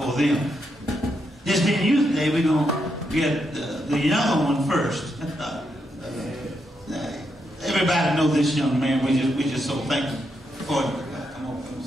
for them. This being Youth Day, we're going to get uh, the younger one first. Everybody know this young man. We just we just so thankful for him. Come on, come on.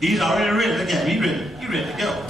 He's already ready. Look at him. He's ready. He's ready to go.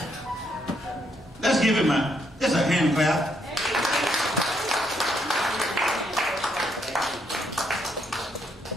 Let's give him a just a hand clap.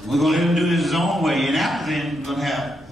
We're going to let him do it his own way, and after then, we're going to have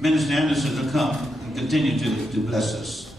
Minister Anderson to come continue to, to bless us.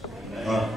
Uh,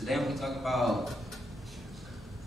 Today I'm going to talk about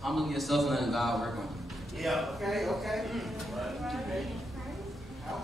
humbling yourself and letting God work on you. Yeah. Okay. Okay.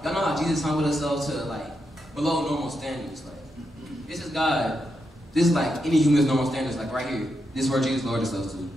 Y'all know how Jesus humbled himself to like below normal standards. Like this is God. This is like any human's normal standards. Like right here. This is where Jesus lowered himself to.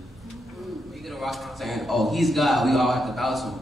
You get a rock saying, "Oh, he's God. We all have to bow to him."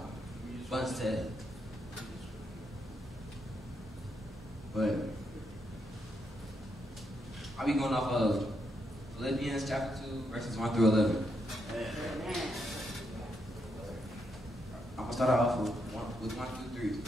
But instead, but I'll be going off of Philippians chapter 2, verses 1 through 11. I'm going to start off with 1, with 1 through 3.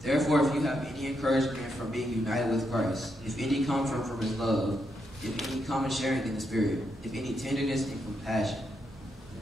Therefore, if you have any encouragement from being united with Christ, if any comfort from his love, if any common sharing in the Spirit, if any tenderness and compassion,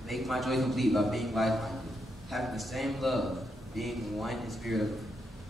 make my joy complete by being like-minded, having the same love, being one in spirit of,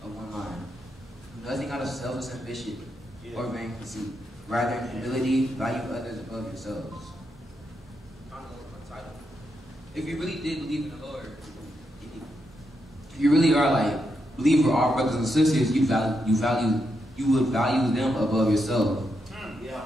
of one mind. Nothing out of selfish ambition or vain conceit. Rather, in humility, value others above yourselves. If you really did believe in the Lord, if you really are like believe for our brothers and sisters, you value you value you would value them above yourself. Hmm, yeah.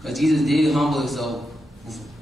Because Jesus did humble himself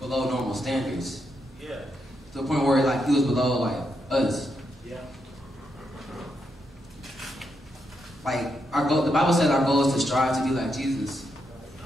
below normal standards. Yeah. To the point where like he was below like us. Yeah. Like our goal, the Bible says our goal is to strive to be like Jesus.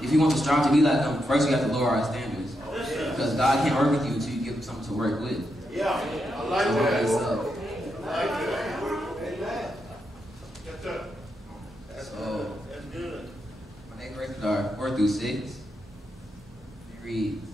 If you want to strive to be like him, first you have to lower our standards. Oh, because God can't work with you until you give him something to work with. Yeah. I like So, that. so, I like that. Amen. That's it. That's So- That's good. my next verses are four through six. It reads,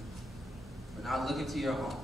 "For not looking to your own,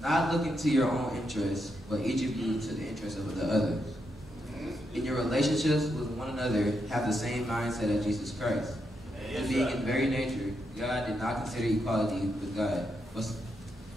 not looking to your own interests, but each of you to the interests of the others. In your relationships with one another, have the same mindset as Jesus Christ. Yes, being in very nature, God did not consider equality with God, but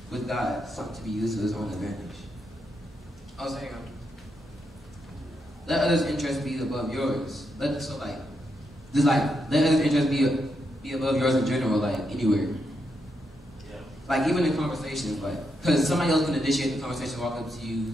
with God something to be used to his own advantage. Was saying, um, let others' interests be above yours. Let so like, just like let others' interests be be above yours in general, like anywhere. Yeah. Like even in conversations, like because somebody else can initiate the conversation, walk up to you,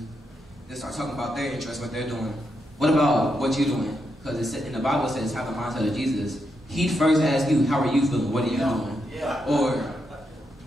they start talking about their interests, what they're doing. What about what you're doing? Because in the Bible says, have the mindset of Jesus. He first asks you, how are you feeling? What are you doing? Yeah. Or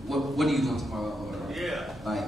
what what are you doing tomorrow? Or Yeah. like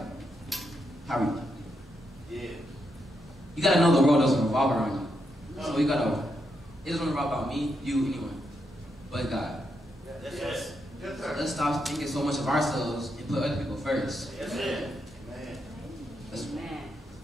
how are you? Yeah. You gotta know the world doesn't revolve around you. So you gotta it doesn't revolve about me, you, anyone, but God. That's it. Yes, So sir. let's stop thinking so much of ourselves and put other people first. That's it. Amen. Let's,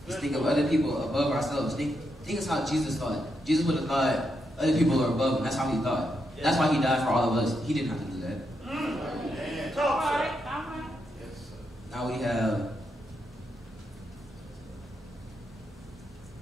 let's think of other people above ourselves. Think, think of how Jesus thought. Jesus would have thought other people are above him. That's how he thought. That's why he died for all of us. He didn't have to do that. Mm. Amen. Talk, sir. Yes, sir. Now we have.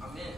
Amen.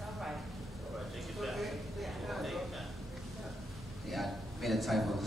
All right, take your time. Take your time. Yeah, I made a typo.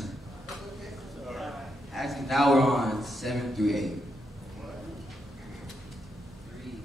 All right. Actually, now we're on 7 through 8. Reads,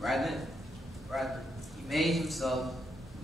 Rather, rather, he made himself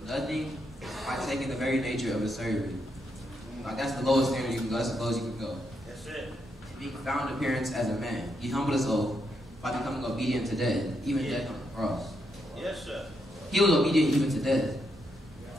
nothing by taking the very nature of a servant. Like that's the lowest standard you can go. That's the lowest you can go. That's it. And being found appearance as a man, he humbled himself by becoming obedient to death, even death on the cross. Yes, sir. He was obedient even to death.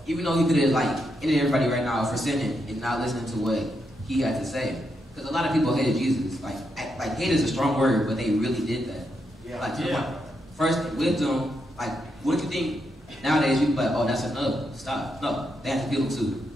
Even though he could have like ended everybody right now for sinning and not listening to what he had to say. Because a lot of people hated Jesus. Like, act- like hate is a strong word, but they really did that. Yeah. Like, to Yeah. point, first with them, like, wouldn't you think nowadays people like, oh, that's enough, stop. No, they have to kill him too.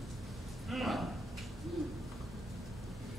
Hmm. Right.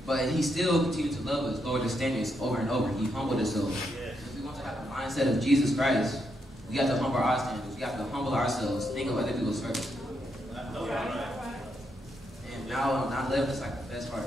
But he still continued to love us, lowered the standards over and over. He humbled himself. Yes. If we want to have the mindset of Jesus Christ, we have to humble our standards. We have to humble ourselves, think of other people's first. I know that's right. And now, now live is like the best part.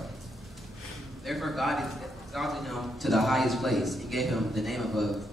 Therefore, God exalted him to the highest place and gave him the name above,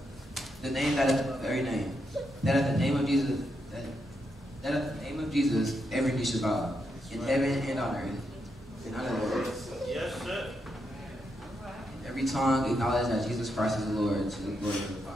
the name that is above every name. That at the name of Jesus, that, that at the name of Jesus, every knee should bow, in heaven and on earth, and under the earth. Yes, sir. And every tongue acknowledge that Jesus Christ is the Lord to the glory of the Father. That's it.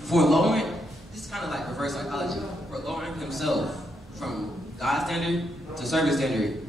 For lowering, this is kind of like reverse psychology. For lowering himself from God's standard to service standard,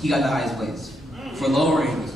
he got the highest place. For lowering,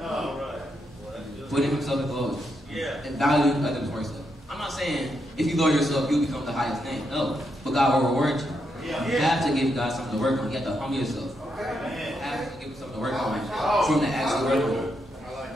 All right. Well, that's good. putting himself at the lowest, Yeah. and valuing others more so. I'm not saying if you lower yourself, you'll become the highest thing. No, but God will reward you. You have to give God something to work on. You have to humble yourself. You have to give him something to work on from the actual work on.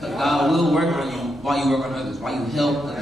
God will work on you while you work on others, while you help others.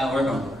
God work on.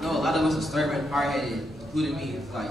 No, a lot of us are stubborn, hard-headed, including me. It's like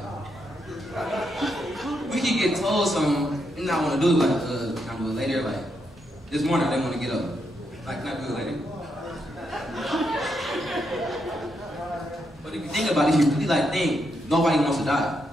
we can get told something and not want to do it. Like, uh, can I do it later? Like this morning, I didn't want to get up. Like, can I do it later? But if you think about it, if you really like think, nobody wants to die.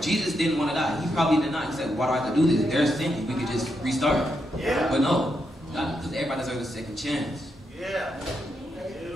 Jesus didn't want to die. He probably did not. He said, "Why do I have to do this? There's sin. We could just restart." Yeah. But no, because everybody deserves a second chance. Yeah.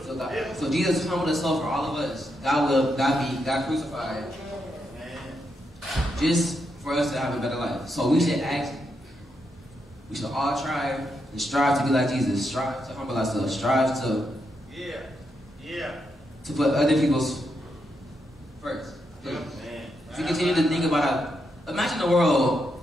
So, God, so Jesus humbled himself for all of us. God will, God be, God crucified, Man. just for us to have a better life. So we should act. We should all try and strive to be like Jesus. Strive to humble ourselves. Strive to Yeah. Yeah. to put other people's first. If you continue to think about imagine the world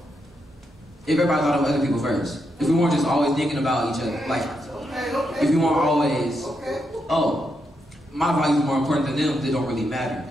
if everybody thought of other people first. If we weren't just always thinking about each other, like if we weren't always, oh, my value is more important than them, they don't really matter.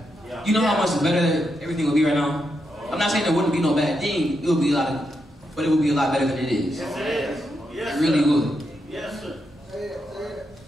You know how much better everything would be right now? I'm not saying there wouldn't be no bad thing, it would be a lot of, but it would be a lot better than it is. Yes, it is. Yes, It really would. Yes, sir.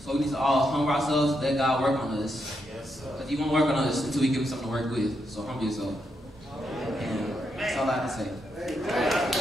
So we need to all humble ourselves, let God work on us. Yes, sir. Because He won't work on us until we give Him something to work with. So humble yourself. And that's all I have to say.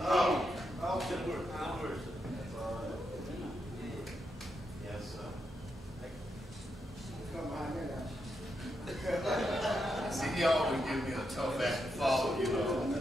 Oh, oh, good work, good work, sir. Yes, sir. See, he always give me a tough act to follow, you know.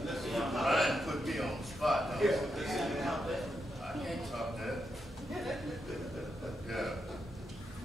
I didn't put me on the spot, though. I can't top that. Yeah.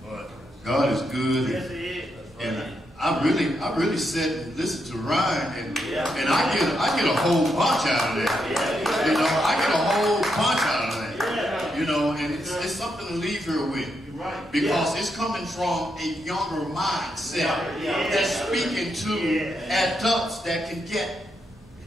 But God is good. Yes, it is. And I really, I really sit and listen to Ryan, and Yeah. and I get, I get a whole bunch out of that. Yeah, You know, I get a whole bunch out of that. Yeah. You know, and it's, it's something to leave here with. You're right. Because it's coming from a younger mindset Yeah, yeah. that's speaking to Yeah. adults that can get,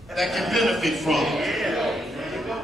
that can benefit from it. Yeah. There you go.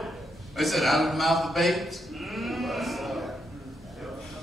I said, out of the mouth of babes. Mm.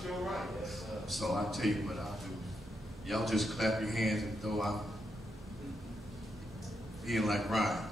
You're right. Yes, sir. So I tell you what I'll do. Y'all just clap your hands and throw out being like Ryan.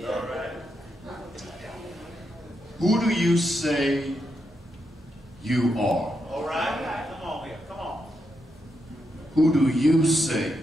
Right. Who do you say you are? All right. Come on here. Come on. Who do you say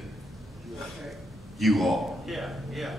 you are? Yeah. Yeah.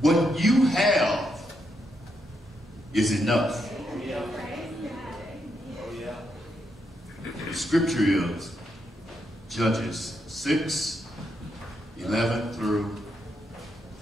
What you have is enough. The scripture is Judges 6, 11 through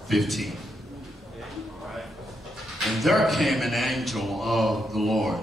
15. Okay. All right. And there came an angel of the Lord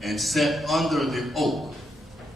and sat under the oak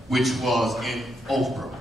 which was in Ophrah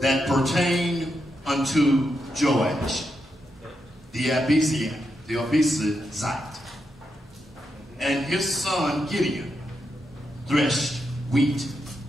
that pertained unto Joash the Abiezrite, the Abiezrite, and his son Gideon threshed wheat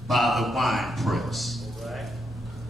by the winepress All right.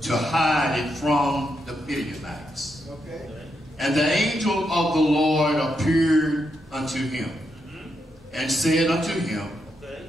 to hide it from the Midianites. Okay. And the angel of the Lord appeared unto him mm-hmm. and said unto him, Okay.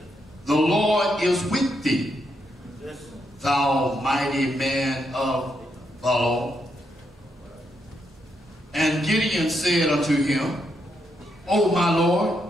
The Lord is with thee, Listen. thou mighty man of valor. And Gideon said unto him, O my Lord,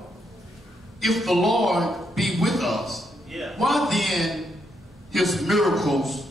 if the Lord be with us, Yeah. why then his miracles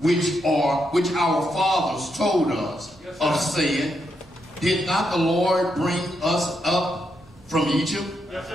which are which our fathers told us Yes, of saying, Did not the Lord bring us up from Egypt? Yes.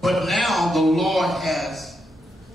But now the Lord has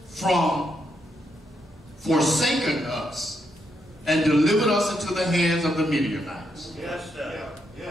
from forsaken us and delivered us into the hands of the Midianites. Yes, sir.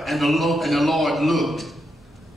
And the, Lord, and the Lord looked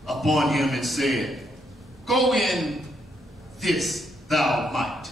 upon him and said, Go in this thou might,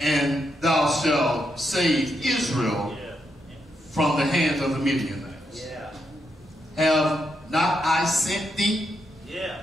and thou shalt save Israel from the hands of the Midianites. Yeah. Have not I sent thee? Yeah.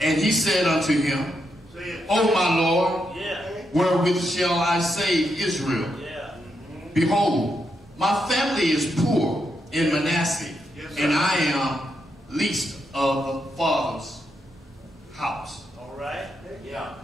And he said unto him. O my Lord, Yeah. wherewith shall I save Israel? Yeah. Behold, my family is poor in Manasseh, Yes, and I am least of the father's house. All right. Yeah.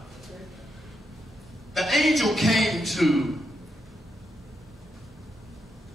The angel came to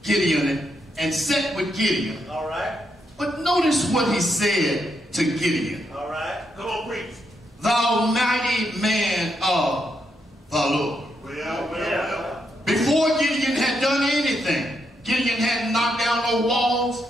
Gideon and, and sat with Gideon. All right. But notice what he said to Gideon. All right. Come on, preach. Thou mighty man of valor. Well, well, Yeah. well. Before Gideon had done anything, Gideon hadn't knocked down no walls,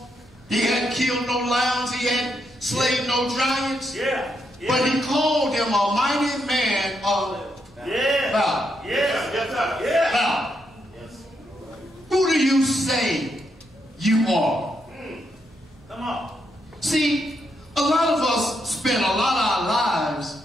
he hadn't killed no lions, he hadn't slain no giants, Yeah. Yeah. but he called him a mighty man of yeah. valor. Yes. Yes, sir. Yeah. Valor. Yes. Who do you say you are? Hmm. Come on. See, a lot of us spend a lot of our lives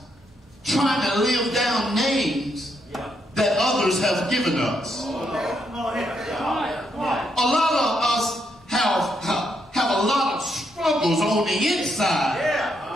trying to live down names Yeah. that others have given us. Oh, Come on here. Yeah. Come on. A lot of us have, have, have a lot of struggles on the inside Yeah.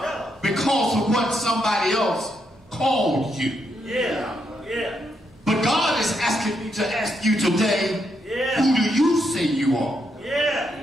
Because of what somebody else called you. Yeah. Yeah. But God is asking me to ask you today, Yeah. who do you say you are? Yeah.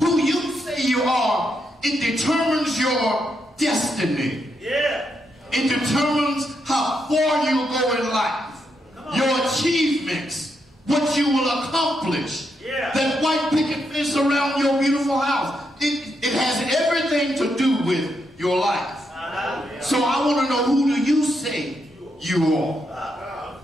Who you say you are, it determines your destiny. Yeah. It determines how far you'll go in life, your achievements, what you will accomplish. Yeah. That white picket fence around your beautiful house, it, it has everything to do with your life. Uh-huh. So I want to know who do you say you are?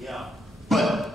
Yeah. But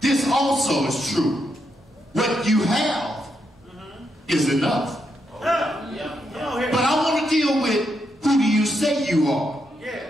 this also is true. What you have is enough. Yeah. Come on. But I want to deal with who do you say you are? Yeah.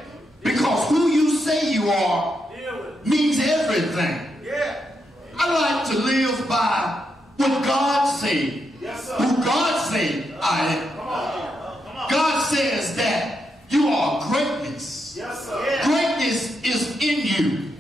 Because who you say you are means everything. Yeah. I like to live by what God said. Yes. Who God said I am. God says that you are greatness. Yes, sir. Yeah. Greatness is in you.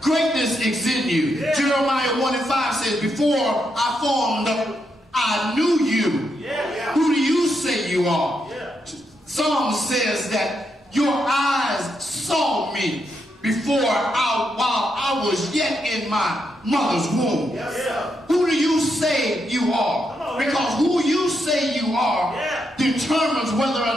Greatness is in you. Jeremiah 1 and 5 says, Before I formed, up, I knew you. Yeah. Who do you say you are? Yeah. Psalm says that your eyes saw me before I, while I was yet in my mother's womb. Yes, sir. Who do you say you are? Because who you say you are Yeah. determines whether or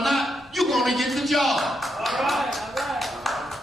not you're going to get the job. All right. All right.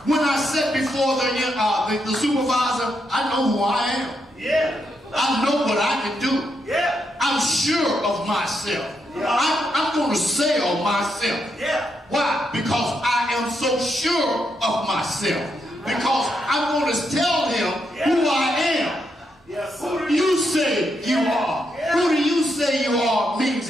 When I sat before the, uh, the, the supervisor, I know who I am. Yeah. I know what I can do. Yeah. I'm sure of myself. I, I'm going to sell myself. Yeah. Why? Because I am so sure of myself. Because I'm going to tell him who I am. Yes, Who do you say you are? Who do you say you are means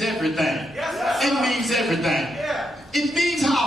everything. Yes, It means everything. Yeah. It means how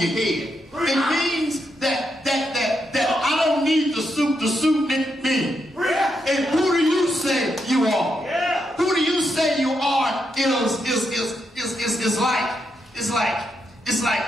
your head. It means that that that that I don't need the suit. The suit need me. And who do you say you are? Who do you say you are is is is is is, is like it's like it's like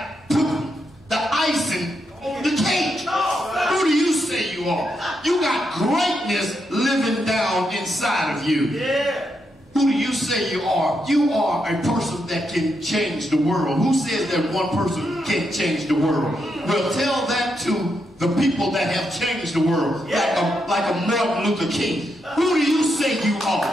the icing on the cake. Who do you say you are? You got greatness living down inside of you. Yeah. Who do you say you are? You are a person that can change the world. Who says that one person can't change the world. Well, tell that to the people that have changed the world, yeah. like, a, like a Martin Luther King. Who do you say you are?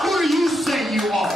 Who do you say you are?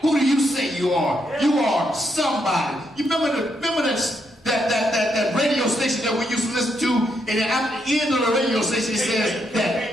Who do you say you are? You are somebody. You remember the, remember that that, that, that, that radio station that we used to listen to, and at the end of the radio station it says that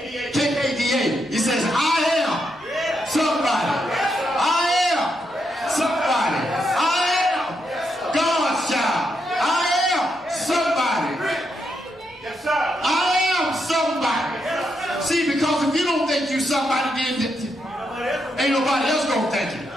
Ain't nobody else gonna thank you.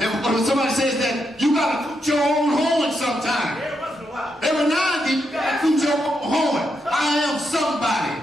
And when somebody says that, you gotta put your own horn sometime. Every now and then, you gotta put your own horn. I am somebody.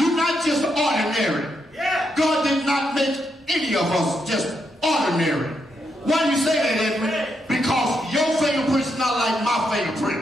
You're not just ordinary. God did not make any of us just ordinary. Why do you say that, Edmund? Because your fingerprint's not like my fingerprint.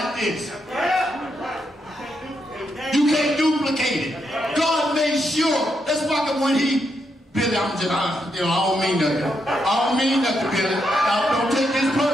like this. You can't duplicate it. God made sure. That's why when he, Billy, I'm just, I, you know, I don't mean nothing. I don't mean nothing, Billy. I don't take this place.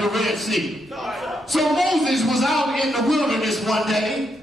the Red Sea. So Moses was out in the wilderness one day,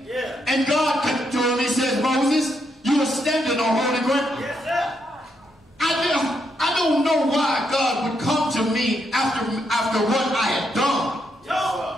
and God came to him and says, Moses, you are standing on holy ground. Yes, sir. I, do, I don't know why God would come to me after, after what I had done.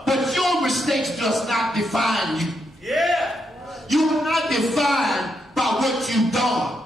But your mistakes does not define you. Yeah. You are not defined by what you've done.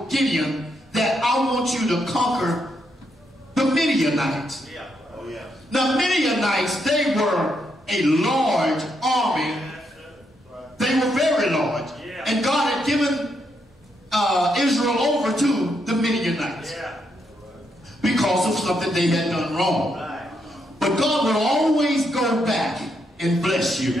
And bless you.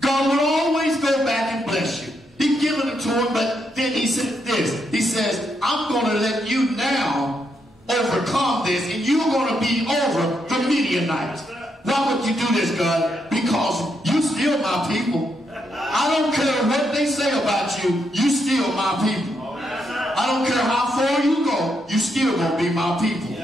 God will always go back and bless you. He'd given it to him, but then he said this. He says, I'm going to let you now overcome this, and you're going to be over the Midianites. Why would you do this, God? Because you still my people. I don't care what they say about you, you still my people. I don't care how far you go, you still gonna be my people.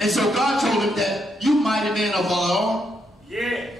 And so God told him that you mighty man of valor,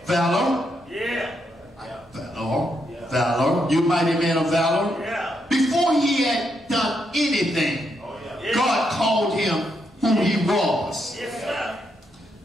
valor, Yeah. Uh, valor, valor, you mighty man of valor. Yeah. Before he had done anything, oh, God called him who he was.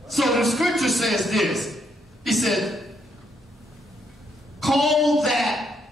So the scripture says this. He said, call that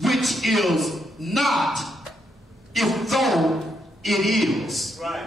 which is not if though it is. Right.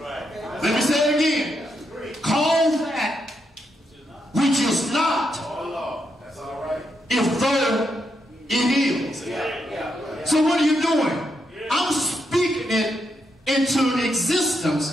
Right. Let me say it again. Call that which is not if though it is. So what are you doing? I'm speaking it into existence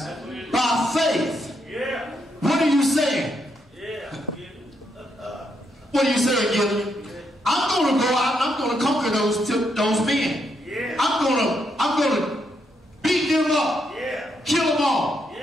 by faith. What are you saying? What are you saying, Gideon? I'm going to go out and I'm going to conquer those those men. I'm going to I'm going to beat them up, kill them all,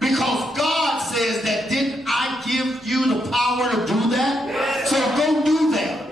because God says that didn't I give you the power to do that? So go do that.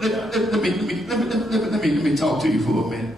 Let, let- let me, let, me, let, me, let, me, let, me, let me talk to you for a minute.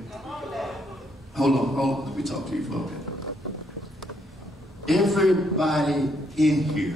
Hold on, hold on. Let me talk to you for a minute. Everybody in here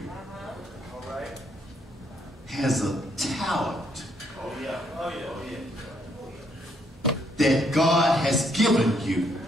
has a talent that God has given you.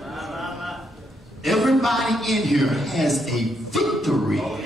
Everybody in here has a victory oh,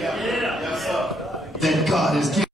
that God has given.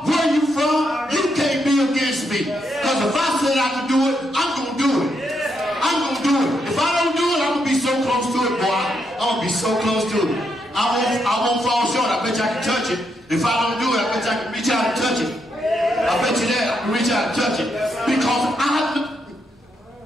Where you from? You can't be against me. Because if I said I could do it, I'm going to do it. I'm going to do it. If I don't do it, I'm going to be so close to it, boy. I'm going to be so close to it. I won't, I won't fall short. I bet you I can touch it. If I don't do it, I bet you I can reach out and touch it. I bet you that I can reach out and touch it. Because I,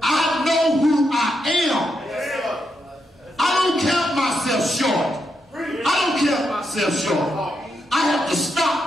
I know who I am. I don't count myself short. I don't count myself short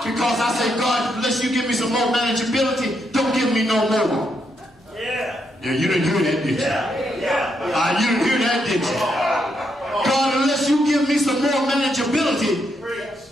because I say, God, unless you give me some more manageability, don't give me no more. Yeah. Yeah, you didn't hear that, did you? Yeah. yeah. Uh, you didn't hear that, did you? God, unless you give me some more manageability,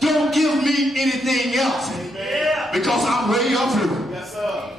don't give me anything else. Yeah. Because I'm way up here. Yes, sir.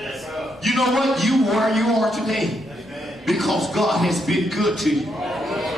Yes, sir. You know what? You where you are today. Because God has been good to you.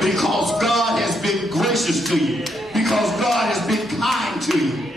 Because God has been gracious to you. Because God has been kind to you.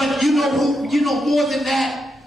But you know who, you know more than that.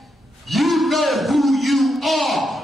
You know who you are.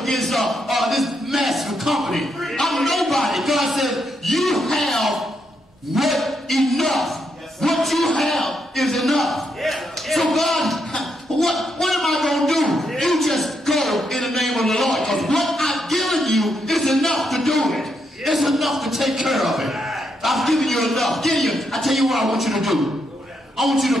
I tell you what I want you to do. I want you to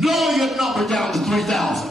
know your number down to 3,000.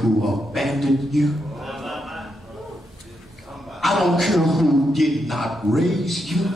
who abandoned you. I don't care who did not raise you.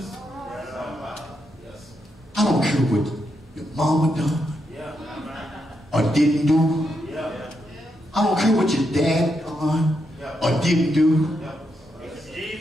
I don't care what your mama done or didn't do. I don't care what your dad done or didn't do.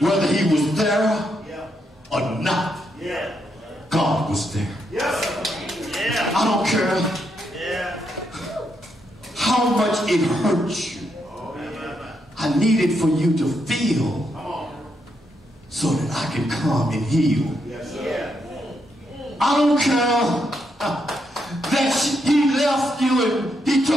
Whether he was there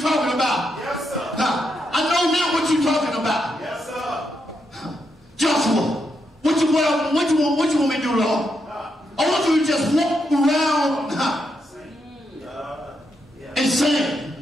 you're talking about. Yes, sir. Huh. I know now what you're talking about. Yes, sir. Huh. Joshua, what you, what, what you want, what you want me to do, Lord? I want you to just walk around huh, uh, and sing.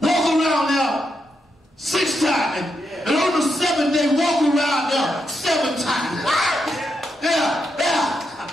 Walk around now six times. And on the seventh day, walk around there seven times. Yeah, yeah.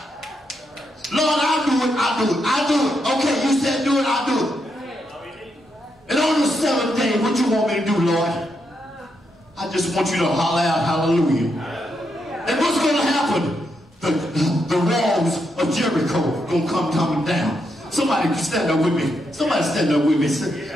Lord, I'll do it, I'll do it, I'll do it. Okay, you said do it, I'll do it. And on the seventh day, what you want me to do, Lord? I just want you to holler out hallelujah. And what's going to happen? The, the walls of Jericho gonna come coming down. Somebody stand up with me. Somebody stand up with me.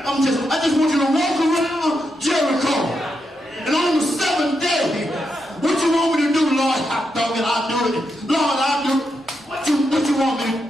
I'm just, I just want you to walk around Jericho. And on the seventh day, what you want me to do, Lord? I dog it, I'll do it. Lord, I'll do it. What you, what you want me to do?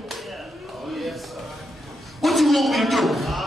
What you want me to do?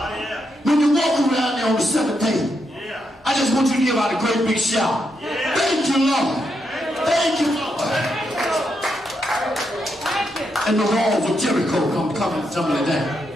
When you walk around there on the seventh day, I just want you to give out a great big shout. Thank you, Lord. Thank you, Lord. And the walls of Jericho come coming tumbling down.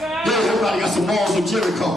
Yeah, everybody got some walls of Jericho.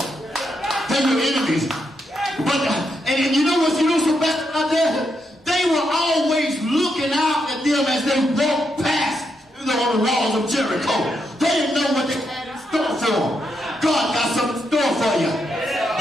They're your enemies. But and, and you know what you know so bad out there? They were always looking out at them as they walked past the walls of Jericho. They didn't know what they had in store for them. God got something in store for you.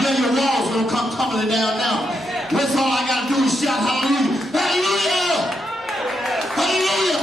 Yeah, your walls gonna come tumbling down now. That's all I gotta do is shout hallelujah. Hallelujah! Hallelujah!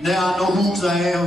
Now I know whose I am.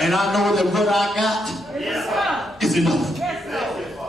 And I know that what I got is enough.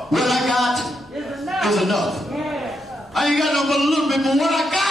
What I got is enough. I ain't got no but a little bit, but what I got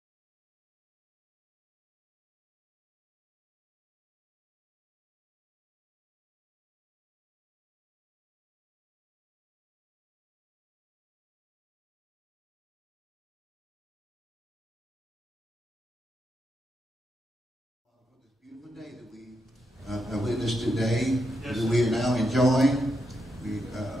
beautiful day that we uh, witnessed today, Yes, that we are now enjoying. We uh,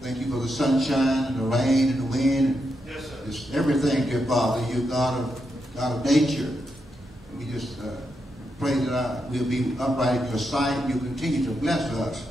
thank you for the sunshine and the rain and the wind. Yes, sir. It's everything, dear Father. You God of God of nature. We just uh, pray that I, we'll be upright in your sight and you continue to bless us.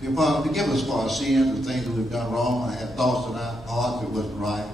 Dear Father, forgive us for our sins, the things that we've done wrong. I had thoughts in our hearts that wasn't right.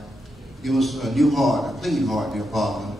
Give us a new heart, a clean heart, dear Father.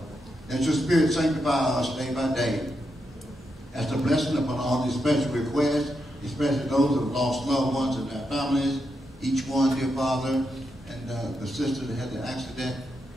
Let your Spirit sanctify us day by day. As a blessing upon all these special requests, especially those that have lost loved ones and their families, each one, dear Father, and uh, the sister that had the accident,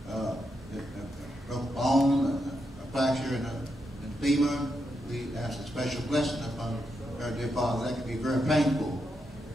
uh, that, uh, broke a bone, a fracture in a, in femur. We ask a special blessing upon her, dear Father. That can be very painful,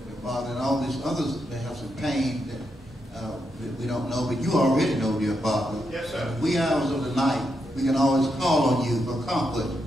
dear Father, and all these others that have some pain that uh, we, we don't know, but you already know, dear Father. Yes, sir. In the wee hours of the night, we can always call on you for comfort.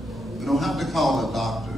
We don't have to call a doctor.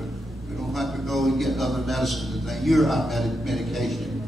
We don't have to go and get other medicines and. You're our med- medication.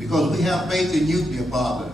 Because we have faith in you, dear Father.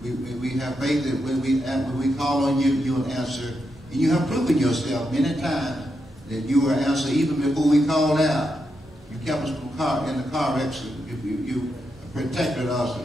We, we, we have faith that when we, when we call on you, you will answer. And you have proven yourself many times that you will answer even before we called out. You kept us from car, in the car accident. You, you, you protected us.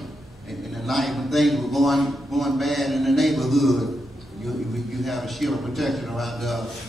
And in the night when things were going, going bad in the neighborhood, you, you, you have a shield of protection around us.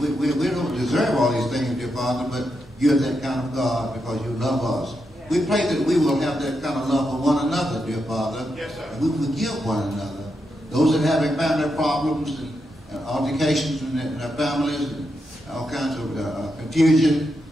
We, we, we don't deserve all these things, dear Father, but you're that kind of God because you love us. We pray that we will have that kind of love for one another, dear Father. Yes, sir. And we forgive one another. Those that have family problems and, and altercations in their, in their families and all kinds of uh, confusion,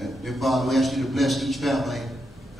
uh, dear Father, we ask you to bless each family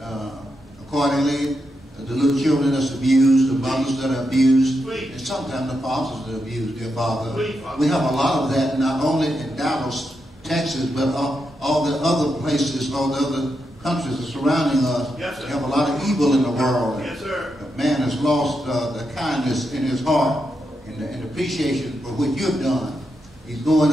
uh, accordingly. The little children that's abused, the mothers that are abused, and sometimes the fathers that are abused, dear Father. We have a lot of that not only in Dallas, Texas, but all, all the other places, all the other countries that are surrounding us. Yes. We have a lot of evil in the world. Yes, sir. Man has lost uh, the kindness in his heart and, the, and appreciation for what you've done. He's going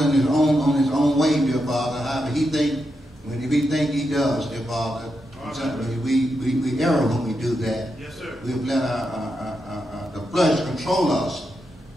on his own on his own way, dear Father. However, he think when he think he does, dear Father. We, we, we err when we do that. Yes, sir. We have let our, our, our, our, the flesh control us.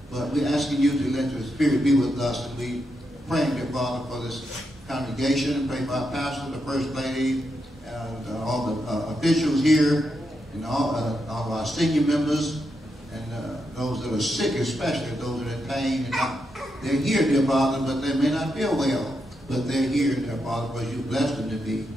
But we're asking you to let your spirit be with us. And we praying, dear Father, for this congregation. and Pray for our pastor, the first lady, and uh, all the uh, officials here, and all, uh, all of our senior members, and uh, those that are sick, especially those that are in pain. Not- they're here, dear Father, but they may not feel well. But they're here, dear Father, because you blessed them to be.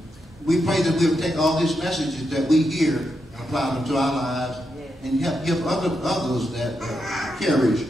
We pray that we'll take all these messages that we hear and apply them to our lives and help give other others that uh, courage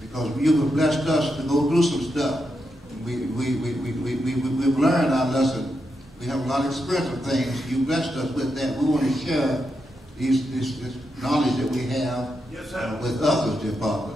because you have blessed us to go through some stuff. We, we, we, we, we, we, we've learned our lesson. We have a lot of experience of things. You blessed us with that. We want to share these, this, this knowledge that we have Yes, uh, with others, dear Father.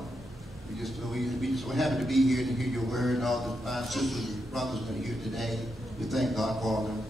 We just we we so happy to be here to hear your word and all the fine sisters and brothers that are here today. We thank God for them.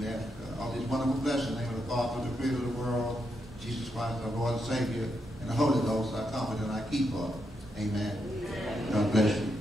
And we ask uh, all these wonderful blessings in the name of the Father, the Creator of the world, Jesus Christ, our Lord and Savior, and the Holy Ghost, our comfort and our keeper. Amen. God bless.